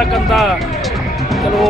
ಅಂತಕ್ಕಂಥ ಕೆಲವು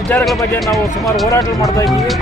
ವಿಚಾರಗಳ ಬಗ್ಗೆ ನಾವು ಸುಮಾರು ಹೋರಾಟಗಳು ಮಾಡ್ತಾ ಇದ್ದೀವಿ.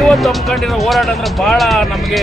ಇವತ್ತು ಹಮ್ಮಿಕೊಂಡಿರೋ ಹೋರಾಟ ಅಂದರೆ ಭಾಳ ನಮಗೆ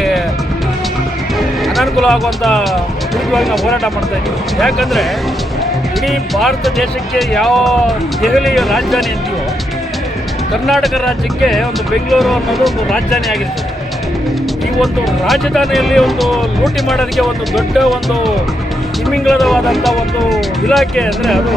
ಅನಾನುಕೂಲ ಆಗುವಂಥ ವಿರುದ್ಧವಾಗಿ ನಾವು ಹೋರಾಟ ಮಾಡ್ತಾ ಇದ್ದೀವಿ. ಯಾಕಂದರೆ ಇಡೀ ಭಾರತ ದೇಶಕ್ಕೆ ಯಾವ ದೆಹಲಿಯ ರಾಜಧಾನಿ ಅಂತೀವೋ, ಕರ್ನಾಟಕ ರಾಜ್ಯಕ್ಕೆ ಒಂದು ಬೆಂಗಳೂರು ಅನ್ನೋದು ಒಂದು ರಾಜಧಾನಿ ಆಗಿರ್ತದೆ. ಈ ಒಂದು ರಾಜಧಾನಿಯಲ್ಲಿ ಒಂದು ಲೂಟಿ ಮಾಡೋದಕ್ಕೆ ಒಂದು ದೊಡ್ಡ ಒಂದು ತಿಮಿಂಗಳವಾದಂಥ ಒಂದು ಇಲಾಖೆ ಅಂದರೆ ಅದು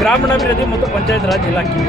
ಗ್ರಾಮೀಣಾಭಿವೃದ್ಧಿ ಮತ್ತು ಪಂಚಾಯತ್ ರಾಜ್ ಇಲಾಖೆ.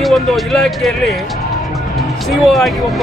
ಈ ಒಂದು ಇಲಾಖೆಯಲ್ಲಿ ಸಿ ಒ ಆಗಿ ಒಬ್ಬ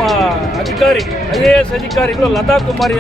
ಅಧಿಕಾರಿ ಐ ಎ ಎಸ್ ಅಧಿಕಾರಿಗಳು ಲತಾ ಕುಮಾರಿ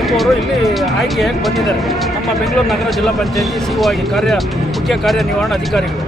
ಎಂಬುವರು ಇಲ್ಲಿ ಆಯ್ಕೆಯಾಗಿ ಬಂದಿದ್ದಾರೆ. ನಮ್ಮ ಬೆಂಗಳೂರು ನಗರ ಜಿಲ್ಲಾ ಪಂಚಾಯತಿ ಸಿ ಒ ಆಗಿ ಕಾರ್ಯ, ಮುಖ್ಯ ಕಾರ್ಯನಿರ್ವಹಣಾ ಅಧಿಕಾರಿಗಳು.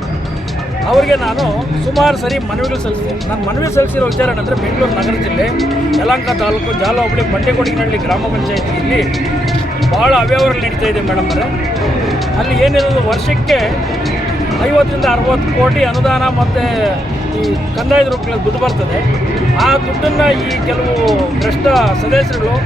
ಅವರಿಗೆ ನಾನು ಸುಮಾರು ಸರಿ ಮನವಿಗಳು ಸಲ್ಲಿಸಿದೆ. ನಾನು ಮನವಿ ಸಲ್ಲಿಸಿರೋ ವಿಚಾರ ಏನಂದರೆ ಬೆಂಗಳೂರು ನಗರ ಜಿಲ್ಲೆ ಯಲಂಕ ತಾಲೂಕು ಜಾಲ ಹೋಬಳಿ ಬಂಡೆಕೊಡಿಗಿನಹಳ್ಳಿ ಗ್ರಾಮ ಪಂಚಾಯತಿಯಲ್ಲಿ ಭಾಳ ಅವ್ಯವಹಾರ ನಡೀತಾ ಇದೆ ಮೇಡಮ್ ಅವರೇ. ಅಲ್ಲಿ ಏನಿರೋದು ವರ್ಷಕ್ಕೆ ಐವತ್ತರಿಂದ ಅರವತ್ತು ಕೋಟಿ ಅನುದಾನ ಮತ್ತು ಈ ಕಂದಾಯದ ರೂಪಗಳಲ್ಲಿ ದುಡ್ಡು ಬರ್ತದೆ. ಆ ದುಡ್ಡನ್ನು ಈ ಕೆಲವು ಭ್ರಷ್ಟ ಸದಸ್ಯರುಗಳು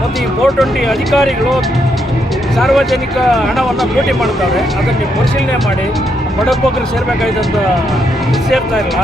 ಮತ್ತು ಈ ಫೋರ್ ಟ್ವೆಂಟಿ ಅಧಿಕಾರಿಗಳು ಸಾರ್ವಜನಿಕ ಹಣವನ್ನು ಲೂಟಿ ಮಾಡ್ತಾರೆ. ಅದನ್ನು ಪರಿಶೀಲನೆ ಮಾಡಿ ಬಡಬಗ್ಗರು ಸೇರಬೇಕಾಯ್ತಂತ ಸೇರ್ತಾ ಇಲ್ಲ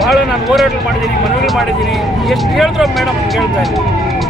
ಭಾಳ ನಾನು ಹೋರಾಟ ಮಾಡಿದ್ದೀನಿ ಮನವಿ ಮಾಡಿದ್ದೀನಿ. ಎಷ್ಟು ಹೇಳಿದ್ರು ಮೇಡಮ್ ಕೇಳ್ತಾ ಇಲ್ಲ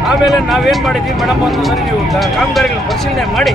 ಆಮೇಲೆ ನಾವೇನು ಮಾಡಿದ್ವಿ ಮೇಡಮ್ ಒಂದು ಸರಿ ನೀವು ಕಾಮಗಾರಿಗಳ ಪರಿಶೀಲನೆ ಮಾಡಿ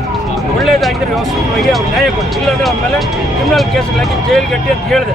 ಒಳ್ಳೇದಾಗಿದ್ದರೆ ವ್ಯವಸ್ಥಿತವಾಗಿ ಅವ್ರು ನ್ಯಾಯ ಕೊಡಿ. ಇಲ್ಲಾಂದರೆ ಅವ್ರ ಮೇಲೆ ಕ್ರಿಮಿನಲ್ ಹಾಕಿ ಜೈಲು ಗಟ್ಟಿ ಅಂತ ಹೇಳಿದೆ.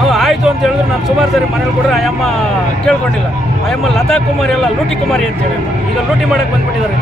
ಅವು ಆಯಿತು ಅಂತ ಹೇಳಿದ್ರೆ ನಾನು ಸುಮಾರು ಸರಿ ಮನೇಲಿ ಕೊಡ್ರೆ ಆಯಮ್ಮ ಕೇಳ್ಕೊಂಡಿಲ್ಲ. ಆಯಮ್ಮ ಲತಾ ಕುಮಾರಿ ಅಲ್ಲ ಲೂಟಿ ಕುಮಾರಿ ಅಂತ ಹೇಳಿ ಈಗ ಲೂಟಿ ಮಾಡಕ್ಕೆ ಬಂದ್ಬಿಟ್ಟಿದ್ದಾರೆ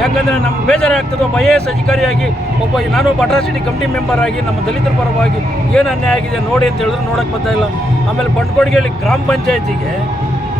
ಯಾಕಂದ್ರೆ ಬೇಜಾರು ಬೇಜಾರಾಗ್ತದೆ ಒಬ್ಬ ಐ ಎ ಎಸ್ ಅಧಿಕಾರಿಯಾಗಿ ಒಬ್ಬ ನಾನೊಬ್ಬ ಅಟ್ರಾಸಿಟಿ ಕಮಿಟಿ ಮೆಂಬರ್ ಆಗಿ ನಮ್ಮ ದಲಿತರ ಪರವಾಗಿ ಏನು ಅನ್ಯಾಯ ಆಗಿದೆ ನೋಡಿ ಅಂತ ಹೇಳಿದ್ರೆ ನೋಡೋಕ್ಕೆ ಬರ್ತಾ ಇಲ್ಲ. ಆಮೇಲೆ ಬಂಡ್ಕೊಡಿಗೆಯಲ್ಲಿ ಗ್ರಾಮ ಪಂಚಾಯತಿಗೆ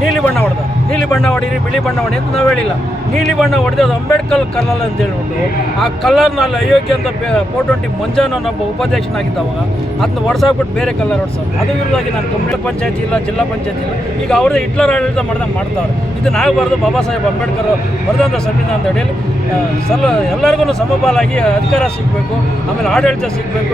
ನೀಲಿ ಬಣ್ಣ ಹೊಡೆದ ನೀಲಿ ಬಣ್ಣ ಹೊಡೀರಿ ಬಿಳಿ ಬಣ್ಣ ಹೊಡಿ ಅಂತ ನಾವು ಹೇಳಿಲ್ಲ. ನೀಲಿ ಬಣ್ಣ ಹೊಡೆದು ಅದು ಅಂಬೇಡ್ಕರ್ ಕಲರ್ ಅಂತ ಹೇಳ್ಬಿಟ್ಟು ಆ ಕಲರ್ನ ಅಲ್ಲಿ ಅಯೋಗ್ಯ ಅಂತ ಫೋರ್ ಟ್ವೆಂಟಿ ಮಂಜಾನ ನಮ್ಮ ಉಪಾಧ್ಯಕ್ಷನಾಗಿದ್ದಾವಾಗ ಅದನ್ನ ಹೊಡ್ಸಾಕ್ಬಿಟ್ಟು ಬೇರೆ ಕಲರ್ ಹೊಡ್ಸೋದು. ಅದು ವಿರುದ್ಧವಾಗಿ ನಾನು ಕಂಪ್ಲೀಟ್ ಪಂಚಾಯತಿ ಇಲ್ಲ ಜಿಲ್ಲಾ ಪಂಚಾಯತಿ ಇಲ್ಲ. ಈಗ ಅವ್ರದ್ದು ಹಿಟ್ಲರ್ ಆಡಳಿತ ಮಾಡ್ದಂಗೆ ಮಾಡ್ತಾವ್ರೆ. ಇದನ್ನ ಆಗಬಾರ್ದು ಬಾಬಾ ಸಾಹೇಬ್ ಅಂಬೇಡ್ಕರ್ ಬರೆದಂಥ ಸಂವಿಧಾನ ಅಂತ ಹೇಳಿ ಆ, ಸಲ್ಲ ಎಲ್ಲರಿಗೂ ಸಮಪಾಲಾಗಿ ಅಧಿಕಾರ ಸಿಗಬೇಕು ಆಮೇಲೆ ಆಡಳಿತ ಸಿಗಬೇಕು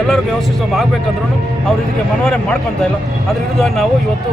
ಎಲ್ಲರಿಗೂ ವ್ಯವಸ್ಥಿತ ಆಗಬೇಕಂದ್ರೂ ಅವ್ರು ಇದಕ್ಕೆ ಮನವರೆ ಮಾಡ್ಕೊತಾ ಇಲ್ಲ. ಅದ್ರ ವಿರುದ್ಧವಾಗಿ ನಾವು ಇವತ್ತು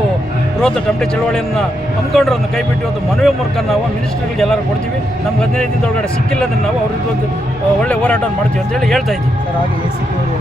ಬೃಹತ್ ಟಮಟೆ ಚಳವಳಿಯನ್ನು ಹಮ್ಮಿಕೊಂಡ್ರನ್ನ ಕೈ ಬಿಟ್ಟು ಒಂದು ಮನವಿ ಮೂಲಕ ನಾವು ಮಿನಿಸ್ಟರ್ಗಳಿಗೆ ಎಲ್ಲರೂ ಕೊಡ್ತೀವಿ. ನಮ್ಗೆ ಹದಿನೈದು ದಿನದೊಳಗಡೆ ಸಿಕ್ಕಿಲ್ಲ ಅಂದ್ರೆ ನಾವು ಅವ್ರಿಗೆ ಒಂದು ಒಳ್ಳೆ ಹೋರಾಟವನ್ನು ಮಾಡ್ತೀವಿ ಅಂತೇಳಿ ಹೇಳ್ತಾ ಇದ್ದೀವಿ. ಸರ್ ಹಾಗೆ ಎ ಸಿ ಪಿ ಅವರು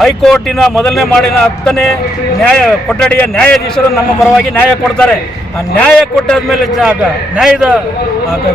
ಹೈಕೋರ್ಟಿನ ಮೊದಲನೇ ಮಾಡಿನ ಹತ್ತನೇ ನ್ಯಾಯ ಕೊಠಡಿಯ ನ್ಯಾಯಾಧೀಶರು ನಮ್ಮ ಪರವಾಗಿ ನ್ಯಾಯ ಕೊಡ್ತಾರೆ. ಆ ನ್ಯಾಯ ಕೊಟ್ಟಾದ್ಮೇಲೆ ಜಾಗ ನ್ಯಾಯದ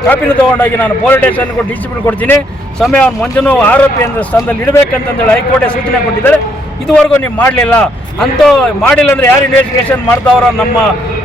ಕಾಪಿನ ತಗೊಂಡಾಗಿ ನಾನು ಪೊಲೀಸ್ ಕೊಟ್ಟು ಡಿ ಸಿ ಪಿ ಕೊಡ್ತೀನಿ. ಸಮಯ ಅವ್ನು ಮಂಜುನು ಆರೋಪಿ ಅಂದ್ರೆ ಸ್ಥಾನದಲ್ಲಿ ಇಡಬೇಕಂತಂದೇಳಿ ಹೈಕೋರ್ಟೇ ಸೂಚನೆ ಕೊಟ್ಟಿದ್ದಾರೆ. ಇದುವರೆಗೂ ನೀವು ಮಾಡಲಿಲ್ಲ. ಅಂತೂ ಮಾಡಿಲ್ಲ ಅಂದರೆ ಯಾರು ಇನ್ವೆಸ್ಟಿಗೇಷನ್ ಮಾಡ್ತಾವ್ರ ನಮ್ಮ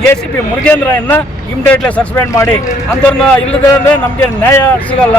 ಎ ಸಿ ಪಿ ಮುರುಗೇಂದ್ರನ್ನ ಇಮಿಡಿಯೇಟ್ಲಿ ಸಸ್ಪೆಂಡ್ ಮಾಡಿ. ಅಂಥವ್ರನ್ನ ಇಲ್ಲದೆ ಅಂದರೆ ನಮಗೆ ನ್ಯಾಯ ಸಿಗಲ್ಲ.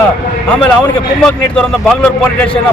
ಆಮೇಲೆ ಅವನಿಗೆ ಕುಮ್ಮಕ್ಕೆ ನೀಡ್ತಾರಂತ Bagalur police station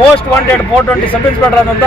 most wanted four twenty sub inspector ಆದಂಥ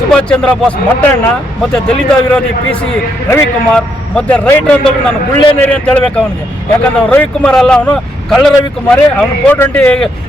ಸುಭಾಷ್ ಚಂದ್ರ ಬೋಸ್ ಮಟ್ಟಣ್ಣ, ಮತ್ತು ದಲಿತ ವಿರೋಧಿ ಪಿ ಸಿ ರವಿಕುಮಾರ್, ಮತ್ತು ರೈಟ್ ಅಂತ ನಾನು ಗುಳ್ಳೇನೇರಿ ಅಂತ ಹೇಳ್ಬೇಕು ಅವನಿಗೆ. ಯಾಕಂದ್ರೆ ಅವ್ನು ರವಿಕುಮಾರ್ ಅಲ್ಲ ಅವನು, ಕಳ್ಳ ರವಿಕುಮಾರಿ, ಅವನು ಫೋರ್ ಟ್ವೆಂಟಿ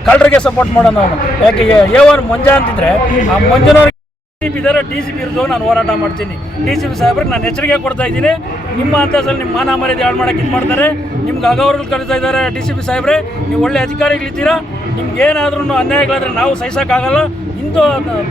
ಕಳ್ಳರಿಗೆ ಸಪೋರ್ಟ್ ಮಾಡೋಣ ಅವನು. ಯಾಕೆ, ಎ ಒನ್ ಮಂಜ ಅಂತಿದ್ರೆ ಆ ಮಂಜನವ್ರಿಗೆ ಇದ್ದಾರೆ ಡಿ ಸಿ ಪಿ ವಿರುದ್ಧ ನಾನು ಹೋರಾಟ ಮಾಡ್ತೀನಿ. ಡಿ ಸಿ ಪಿ ಸಾಹೇಬ್ರಿಗೆ ನಾನು ಎಚ್ಚರಿಕೆ ಕೊಡ್ತಾ ಇದ್ದೀನಿ. ನಿಮ್ಮ ಅಂತಸಲ್ಲಿ ನಿಮ್ಮ ಮಾನ ಮರ್ಯಾದೆ ಹಾಳು ಮಾಡಕ್ಕೆ ಇದು ಮಾಡ್ತಾರೆ. ನಿಮ್ಗೆ ಅಗೌರಗಳು ಕರೀತಾ ಇದ್ದಾರೆ ಡಿ ಸಿ ಪಿ ಸಾಹೇಬ್ರೆ. ನೀವು ಒಳ್ಳೆ ಅಧಿಕಾರಿಗಳಿದ್ದೀರಾ. ನಿಮ್ಗೆ ಏನಾದ್ರೂ ಅನ್ಯಾಯಗಳಾದರೆ ನಾವು ಸಹಿಸೋಕ್ಕಾಗಲ್ಲ. ಇಂಥ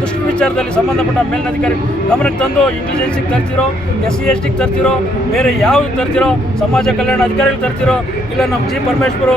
ದುಷ್ಟ ವಿಚಾರದಲ್ಲಿ ಸಂಬಂಧಪಟ್ಟ ಮೇಲಿನ ಅಧಿಕಾರಿ ಗಮನಕ್ಕೆ ತಂದು ಇಂಟೆಲಿಜೆನ್ಸಿಗೆ ತರ್ತಿರೋ ಎಸ್ ಸಿ ಎಸ್ ಟಿಗೆ ತರ್ತಿರೋ, ಬೇರೆ ಯಾವ್ದು ತರ್ತಿರೋ, ಸಮಾಜ ಕಲ್ಯಾಣ ಅಧಿಕಾರಿಗಳು ತರ್ತಿರೋ, ಇಲ್ಲ ನಮ್ಮ ಜಿ ಪರಮೇಶ್ವರು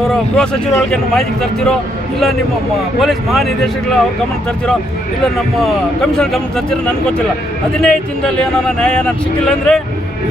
ಅವರು ಗೃಹ ಸಚಿವರೊಳಗೆ ಮಾಹಿತಿಗೆ ತರ್ತಿರೋ, ಇಲ್ಲ ನಿಮ್ಮ ಪೊಲೀಸ್ ಮಹಾನಿರ್ದೇಶಕರು ಅವ್ರ ಗಮನ ತರ್ತಿರೋ, ಇಲ್ಲ ನಮ್ಮ ಕಮಿಷನರ್ ಗಮನ ತರ್ತಿರೋ, ನನಗೆ ಗೊತ್ತಿಲ್ಲ. ಹದಿನೈದು ದಿನದಲ್ಲಿ ಏನಾರ ನ್ಯಾಯ ನಾನು ಸಿಕ್ಕಿಲ್ಲ ಅಂದರೆ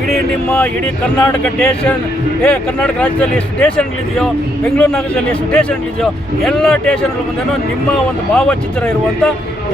ಇಡೀ ನಿಮ್ಮ, ಇಡೀ ಕರ್ನಾಟಕ ಸ್ಟೇಷನ್ ಏ, ಕರ್ನಾಟಕ ರಾಜ್ಯದಲ್ಲಿ ಎಷ್ಟು ಸ್ಟೇಷನ್ಗಳಿದೆಯೋ, ಬೆಂಗಳೂರು ನಗರದಲ್ಲಿ ಎಷ್ಟು ಸ್ಟೇಷನ್ಗಳಿದೆಯೋ, ಎಲ್ಲ ಸ್ಟೇಷನ್ಗಳ ಮುಂದೆನೂ ನಿಮ್ಮ ಒಂದು ಭಾವಚಿತ್ರ ಇರುವಂಥ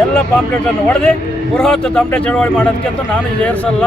ಎಲ್ಲ ಪಾಂಪ್ಲೆಟನ್ನು ಹೊಡೆದು ಬೃಹತ್ ತಮಟೆ ಚಳವಳಿ ಮಾಡೋದಕ್ಕೆ ಅಂತ ನಾನು ಇದು ಏರ್ಸಲ್ಲ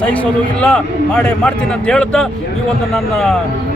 ಸಹಿಸೋದು ಇಲ್ಲ, ಮಾಡೇ, ಮಾಡ್ತೀನಿ ಅಂತ ಹೇಳ್ತಾ ಈ ಒಂದು ನನ್ನ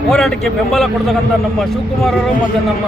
ಹೋರಾಟಕ್ಕೆ ಬೆಂಬಲ ಕೊಡ್ತಕ್ಕಂಥ ನಮ್ಮ ಶಿವಕುಮಾರ್ ಅವರು, ಮತ್ತು ನಮ್ಮ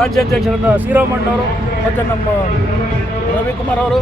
ರಾಜ್ಯಾಧ್ಯಕ್ಷರಾದ ಶ್ರೀರಾಮಣ್ಣವರು ಮತ್ತು ನಮ್ಮ ರವಿಕುಮಾರ್ ಅವರು,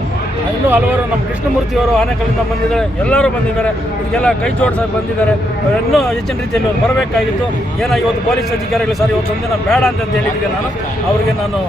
ಇನ್ನೂ ಹಲವರು ನಮ್ಮ ಕೃಷ್ಣಮೂರ್ತಿ ಅವರು ಆನೆಕಲ್ಲಿಂದ ಬಂದಿದ್ದಾರೆ, ಎಲ್ಲರೂ ಬಂದಿದ್ದಾರೆ, ಇದಕ್ಕೆಲ್ಲ ಕೈ ಜೋಡಿಸೋಕೆ ಬಂದಿದ್ದಾರೆ. ಇನ್ನೂ ಹೆಚ್ಚಿನ ರೀತಿಯಲ್ಲಿ ಅವ್ರು ಬರಬೇಕಾಗಿತ್ತು. ಏನೋ ಇವತ್ತು ಪೊಲೀಸ್ ಅಧಿಕಾರಿಗಳು ಸರ್, ಇವತ್ತು ಒಂದಿನ ಬೇಡ ಅಂತ ಹೇಳಿದ್ದೆ ನಾನು ಅವರಿಗೆ ನಾನು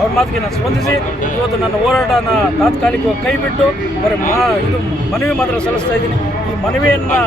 ಅವ್ರ ಮಾತಿಗೆ ನಾನು ಸ್ಪಂದಿಸಿ, ಇವತ್ತು ನನ್ನ ಹೋರಾಟನ ತಾತ್ಕಾಲಿಕವಾಗಿ ಕೈ ಬಿಟ್ಟು ಬರೀ ಮಾ, ಇದು ಮನವಿ ಮಾತ್ರ ಸಲ್ಲಿಸ್ತಾ ಇದ್ದೀನಿ. ಈ ಮನವಿಯನ್ನು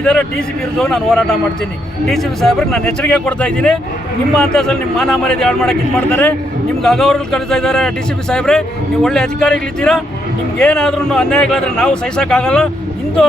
ಇದ್ದಾರೆ ಡಿ ಸಿ ಪಿ ಇರೋದು ನಾನು ಹೋರಾಟ ಮಾಡ್ತೀನಿ. ಡಿ ಸಿ ಪಿ ಸಾಹೇಬ್ರಿಗೆ ನಾನು ಎಚ್ಚರಿಕೆ ಕೊಡ್ತಾ ಇದ್ದೀನಿ. ನಿಮ್ಮ ಅಂತಸಲ್ಲಿ ನಿಮ್ಮ ಮಾನ ಮರ್ಯಾದೆ ಹಾಳು ಮಾಡಕ್ಕೆ ಇದು ಮಾಡ್ತಾರೆ. ನಿಮ್ಗೆ ಅಗೌರಗಳು ಕರೀತಾ ಇದ್ದಾರೆ ಡಿ ಸಿ ಪಿ ಸಾಹೇಬ್ರೆ. ನೀವು ಒಳ್ಳೆ ಅಧಿಕಾರಿಗಳಿದ್ದೀರಾ? ನಿಮ್ಗೆ ಏನಾದ್ರೂ ಅನ್ಯಾಯಗಳಾದ್ರೆ ನಾವು ಸಹಿಸೋಕ್ಕಾಗಲ್ಲ. ಇಂದು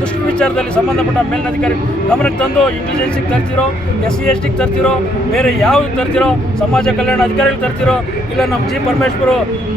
ದುಷ್ಟ ವಿಚಾರದಲ್ಲಿ ಸಂಬಂಧಪಟ್ಟ ಮೇಲಿನ ಅಧಿಕಾರಿ ಗಮನಕ್ಕೆ ತಂದು ಇಂಟೆಲಿಜೆನ್ಸಿಗೆ ತರ್ತಿರೋ ಎಸ್ ಸಿ ಎಸ್ ಟಿಗೆ ತರ್ತಿರೋ, ಬೇರೆ ಯಾವ್ದು ತರ್ತಿರೋ, ಸಮಾಜ ಕಲ್ಯಾಣ ಅಧಿಕಾರಿಗಳು ತರ್ತಿರೋ, ಇಲ್ಲ ನಮ್ಮ ಜಿ ಪರಮೇಶ್ವರ್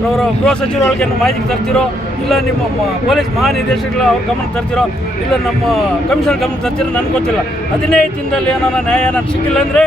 ಅವರು ಗೃಹ ಸಚಿವರೊಳಗೆ ಮಾಹಿತಿಗೆ ತರ್ತಿರೋ, ಇಲ್ಲ ನಿಮ್ಮ ಪೊಲೀಸ್ ಮಹಾನಿರ್ದೇಶಕರು ಅವ್ರ ಗಮನಕ್ಕೆ ತರ್ತಿರೋ, ಇಲ್ಲ ನಮ್ಮ ಕಮಿಷನರ್ ಗಮನ ತರ್ತಿರೋ, ನನಗೆ ಗೊತ್ತಿಲ್ಲ. ಹದಿನೈದು ದಿನದಲ್ಲಿ ಏನಾರ ನ್ಯಾಯ ನಾನು ಸಿಕ್ಕಿಲ್ಲ ಅಂದರೆ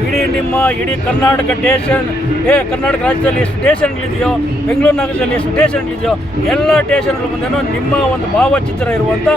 ಇಡೀ ನಿಮ್ಮ, ಇಡೀ ಕರ್ನಾಟಕ ಸ್ಟೇಷನ್, ಏ, ಕರ್ನಾಟಕ ರಾಜ್ಯದಲ್ಲಿ ಎಷ್ಟು ಸ್ಟೇಷನ್ಗಳಿದೆಯೋ, ಬೆಂಗಳೂರು ನಗರದಲ್ಲಿ ಎಷ್ಟು ಸ್ಟೇಷನ್ಗಳಿದೆಯೋ, ಎಲ್ಲ ಸ್ಟೇಷನ್ಗಳ ಮುಂದೆನೂ ನಿಮ್ಮ ಒಂದು ಭಾವಚಿತ್ರ ಇರುವಂಥ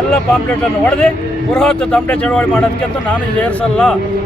ಎಲ್ಲ ಪಾಂಪ್ಲೆಟನ್ನು ಹೊಡೆದು ಬೃಹತ್ ದಂಡೆ ಚಳವಳಿ ಮಾಡೋದಕ್ಕೆ ಅಂತ ನಾನು ಏರ್ಸಲ್ಲ,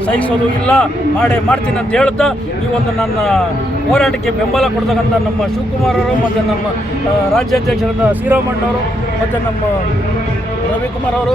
ಸಹಿಸೋದು ಇಲ್ಲ, ಮಾಡೇ, ಮಾಡ್ತೀನಿ ಅಂತ ಹೇಳ್ತಾ ಈ ಒಂದು ನನ್ನ ಹೋರಾಟಕ್ಕೆ ಬೆಂಬಲ ಕೊಡ್ತಕ್ಕಂಥ ನಮ್ಮ ಶಿವಕುಮಾರವರು ಮತ್ತು ನಮ್ಮ ರಾಜ್ಯಾಧ್ಯಕ್ಷರಾದ ಶ್ರೀರಾಮಣ್ಣವರು ಮತ್ತು ನಮ್ಮ ರವಿಕುಮಾರ್ ಅವರು,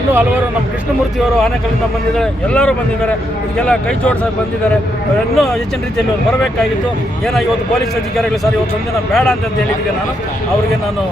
ಇನ್ನೂ ಹಲವರು ನಮ್ಮ ಕೃಷ್ಣಮೂರ್ತಿಯವರು ಆನೆಕಲ್ಲಿಂದ ಬಂದಿದ್ದಾರೆ, ಎಲ್ಲರೂ ಬಂದಿದ್ದಾರೆ. ಇದಕ್ಕೆಲ್ಲ ಕೈ ಜೋಡಿಸೋಕೆ ಬಂದಿದ್ದಾರೆ. ಇನ್ನೂ ಹೆಚ್ಚಿನ ರೀತಿಯಲ್ಲಿ ಬರಬೇಕಾಗಿತ್ತು. ಏನೋ ಇವತ್ತು ಪೊಲೀಸ್ ಅಧಿಕಾರಿಗಳು ಸರ್, ಇವತ್ತು ಒಂದಿನ ಬೇಡ ಅಂತ ಹೇಳಿದ್ದೆ ನಾನು. ಅವರಿಗೆ ನಾನು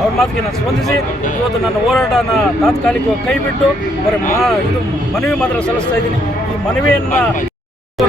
ಅವ್ರ ಮಾತಿಗೆ ನಾನು ಸ್ಪಂದಿಸಿ, ಇವತ್ತು ನನ್ನ ಹೋರಾಟನ ತಾತ್ಕಾಲಿಕವಾಗಿ ಕೈ ಬಿಟ್ಟು ಬರೀ ಮಾ, ಇದು ಮನವಿ ಮಾತ್ರ ಸಲ್ಲಿಸ್ತಾ ಇದ್ದೀನಿ. ಈ ಮನವಿಯನ್ನು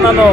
ನಾನು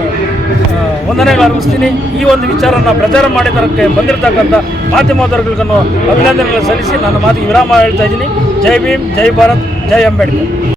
ವಂದನೆಗಳು ಅರ್ಪಿಸ್ತೀನಿ. ಈ ಒಂದು ವಿಚಾರನ ಪ್ರಚಾರ ಮಾಡಿದ್ದಕ್ಕೆ ಬಂದಿರತಕ್ಕಂಥ ಮಾಧ್ಯಮದವರುಗಳನ್ನು ಅಭಿನಂದನೆಗಳು ಸಲ್ಲಿಸಿ ನನ್ನ ಮಾತಿಗೆ ವಿರಾಮ ಹೇಳ್ತಾ ಇದ್ದೀನಿ. ಜೈ ಭೀಮ್, ಜೈ ಭಾರತ್, ಜೈ ಅಂಬೇಡ್ಕರ್.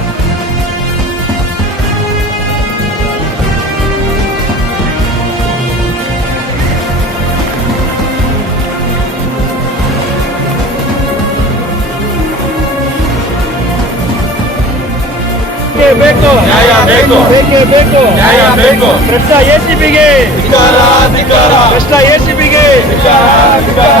ಬೇಕು. ಬೇಕೇ ಬೇಕು. ನ್ಯಾಯ ಬೇಕು. ಭ್ರಷ್ಟ ಎ ಸಿ ಬಿಗೆ ಧಿಕ್ಕಾರ ಧಿಕ್ಕಾರ ಭ್ರಷ್ಟ ಎ ಸಿ ಬಿಗೆ ಧಿಕ್ಕಾರ ಧಿಕ್ಕಾರ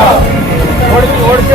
ಓಡಿಸಿ ಓಡಿಸಿ.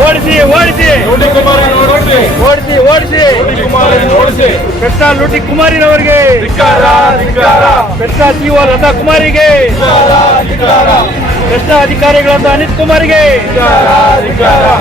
ಓಡಿಸಿ. ಓಡಿಸಿ ಓಡಿಸಿ. ಕುಮಾರ ಲೂಟಿ ಭ್ರಷ್ಟ ಕುಮಾರಿನವರಿಗೆ ಪ್ರಶ್ನ ಭ್ರಷ್ಟ ಸಿಒ ಲತಾ ಕುಮಾರಿಗೆ ಪ್ರಶ್ನ ಭ್ರಷ್ಟ ಅಧಿಕಾರಿಗಳಾದ ಅನಿತ್ ಕುಮಾರಿಗೆ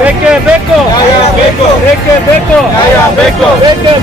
ಬೇಕೇ ಬೇಕು. ಬೇಕು. ಬೇಕೇ ಬೇಕು. ನ್ಯಾಯ ಬೇಕು. ಬೇಕೇ